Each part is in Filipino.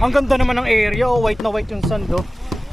Ang ganda naman ng area, oh, white na white yung sand, oh.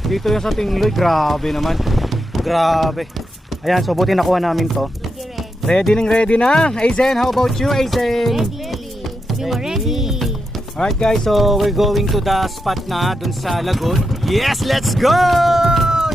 Dito yung sa Tingloy, grabe naman. Grabe. Ayan, so buti nakuha namin to. Ready. Ready ning ready na. Aizen, how about you, Aizen? Ready. Sabi mo, ready. Alright guys, so we're going to the spot na dun sa lagoon. Yes, let's go!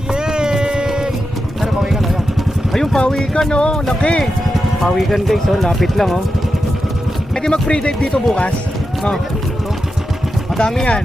Yay! Ano, pawikan na. Ayun, pawikan oh, laki. Pawikan guys, oh, lapit lang oh. Pwede mag free dive dito bukas? No. Madami yan.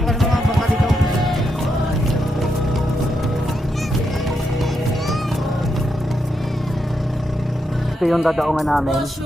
Ito yung dadaungan namin. So,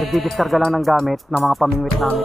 nagdidiscarga lang ng gamit, ng mga pamingwit namin.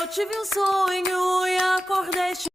Eu tive um sonho